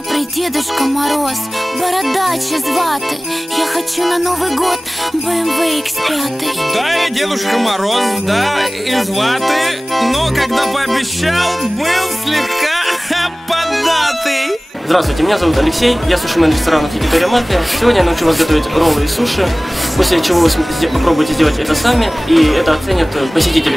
добрый Дедушка Мороз, бородача звати. Я хочу на Новый год BMW X5. Да, я Дедушка Мороз, да, из ваты, но когда пообещал, был слегка податый. Здравствуйте, меня зовут Алексей, я суши-мен ресторана Якитория Мафия. Сегодня я научу вас готовить роллы и суши, после чего вы попробуйте сделать это сами, и это оценят посетители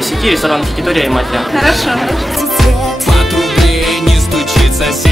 сети ресторанов Якитория и Мафия. Хорошо. Не стучит сосед.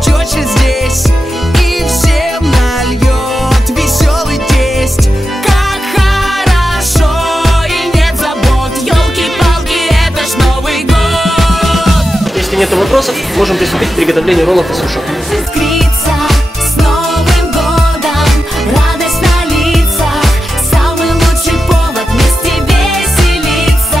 Год Если нет вопросов, можем приступить к приготовлению роллов и суши. Искрится с Новым годом, радость на лицах, самый лучший повод вместе веселиться.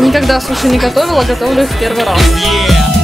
Никогда суши не готовила, готовлю их в первый раз. Снегом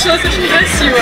получилось очень красиво.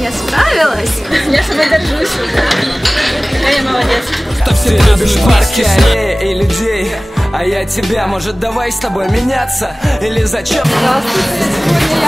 Я справилась. Я собой горжусь. Какая я молодец. Все любишь парки, и людей А я тебя, может давай с тобой меняться Или зачем? Здравствуйте, сегодня я.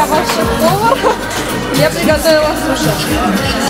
Я приготовила суши.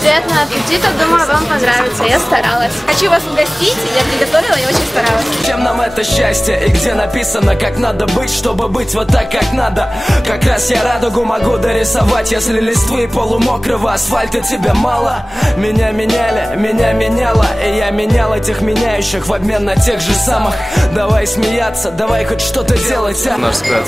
Приятного аппетита, думаю, вам понравится. Я старалась. Хочу вас угостить, я приготовила, я очень старалась. Чем нам это счастье и где написано, как надо быть, чтобы быть вот так, как надо Как раз я радугу могу дорисовать, если листвы полумокрого асфальта тебе мало Меня меняли, меня меняло, и я менял этих меняющих в обмен на тех же самых Давай смеяться, давай хоть что-то делать, а На наш взгляд,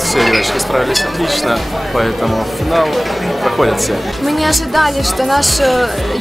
все девочки справились отлично, поэтому финал проходят все. Мы не ожидали, что нашу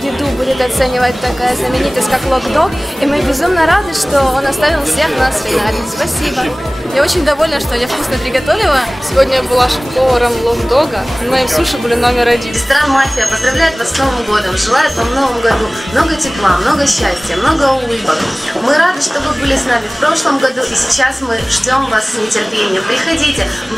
еду будет оценивать такая знаменитость, как Локдог, и мы безумно рады, что он оставил всех нас в финале. Спасибо. Я очень довольна, что я вкусно приготовила. Сегодня я была шеф-поваром лок-дога. Мои суши были номер один. Ресторан «Мафия» поздравляет вас с Новым годом, желает вам в Новом году много тепла, много счастья, много улыбок. Мы рады, что вы были с нами в прошлом году, и сейчас мы ждем вас с нетерпением. Приходите, мы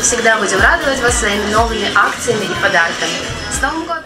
всегда будем радовать вас своими новыми акциями и подарками. С Новым годом!